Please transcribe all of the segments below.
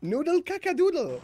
Noodle kakadoodle.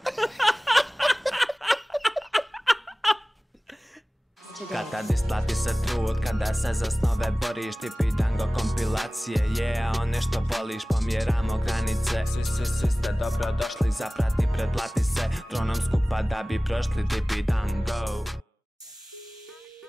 Kada isplati se trud, kada se za snove boriš Tipi dango kompilacije, yeah, on nešto voliš Pomjeramo granice, svi, svi, svi ste dobro došli Zaprati, pretplati se, tronom skupa da bi prošli Tipi dango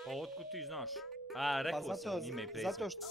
Pa otkud ti znaš? A, Pa rekao zato, sam ime i prezime. zato, što,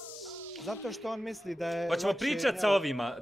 zato što on misli da je... Pa ćemo lakše pričat sa ovima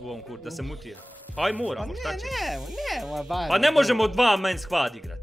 u ovom kur, da se mutira. Pa aj Pa moramo, ne, šta će? ne, ne, ma van. Pa ne možemo dva main squad igrat.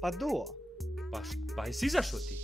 Pa duo. Pa, pa jesi izašao ti?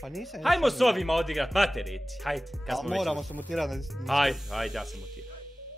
Pa nisam... Hajmo s ovima odigrat materici, hajde, kad A smo već... moramo se mutirati na... Hajde, hajde, ja se mutiram.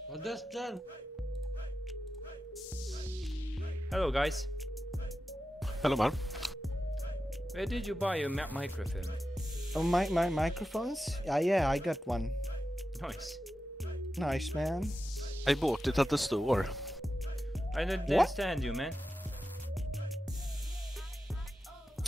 Pa da stan. Hello guys, Hello man. where did you buy your mi- microphone? Oh, my, my microphones? Yeah, yeah, I got one. Nice. Nice, man. I bought it at the store. I don't What? understand you man.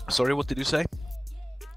Sorry, what did you say?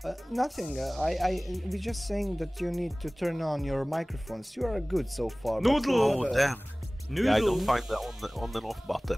Uh, nothing. Uh, I, I, we're just saying that you need to turn on your microphones. You are good so far. but you Noodle! Oh a- damn. Yeah, I Noodle. don't find the on, the on and off button.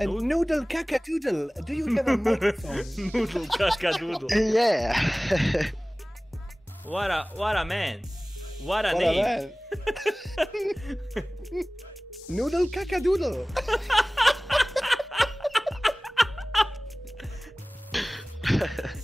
A noodle kakadoodle. Do you have a microphone? Noodle kakadoodle. Yeah. What a, what a man. What a What a name. man. Noodle kakadoodle.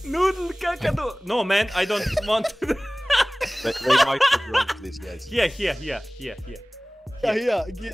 Noodle kakadoodle. No man, I don't want to. They, they might be drunk, these guys. here, here, here, here, here. Yeah, yeah, yeah.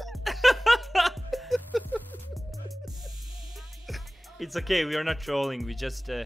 It's okay, we are not trolling, we just uh,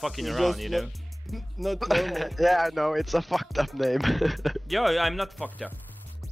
fucking We around, just you lo- know. Not normal. yeah, I know, it's a fucked up name. Yo, I'm not fucked up.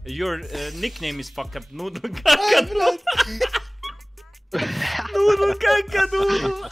Your uh, nickname is fucked up. Noodle Ah, kakadoodle. Noodle kakadoodle.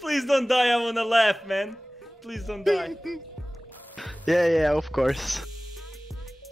Please don't die, I wanna laugh, man. Please don't die. yeah, yeah, of course.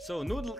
So, noodle.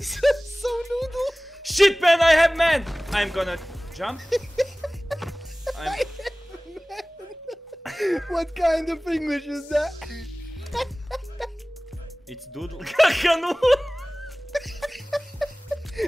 So noodle. Shit, man, I have man! I'm gonna jump. I'm... What kind of English is that? It's doodle.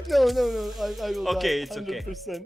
No, no, no. I, I will Okay, die. it's okay. 100%.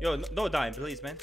Yo, no, no dying, please, man.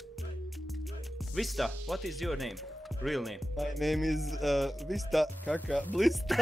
Vista, what is your name? Real name? My name is uh, Vista Kaka Blista.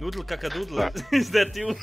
Noodle kakadoodle. Ah. is that you?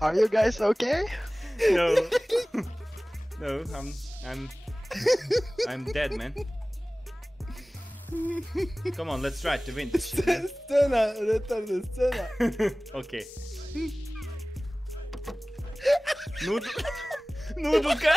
Are you guys okay? no. no, I'm, I'm, I'm dead, man. Come on, let's try to win this shit. man. retarde, scena. okay. Noodle. Noodle ka.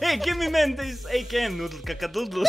Hey, give me man this AKM noodle kakadoodle.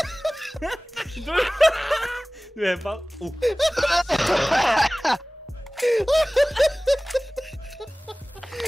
Du är bara... Oh.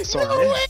Sorry. No way,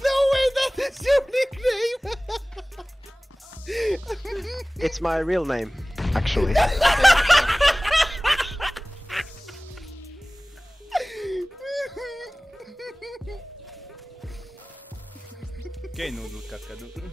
no way, that is your nickname. It's my real name, actually. Okay, noodle kakadoodle.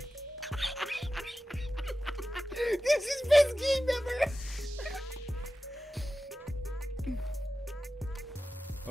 this is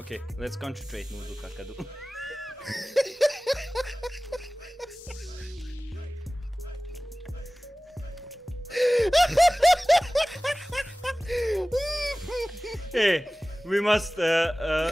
Okay, let's concentrate noodle kakadoodle. hey, we must uh, uh,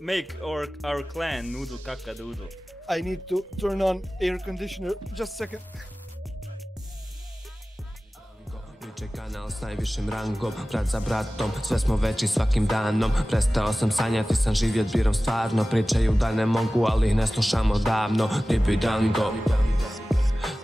make our our clan noodle kakadoodle. I need to turn on air conditioner. Just a second. Priče kanal s najvišim rangom, brat za bratom, sve smo veći svakim danom. Prestao sam sanjati, sam živjet birom stvarno. Pričaju da ne mogu, ali ne slušamo davno. Dibi dango.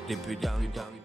Dibi dango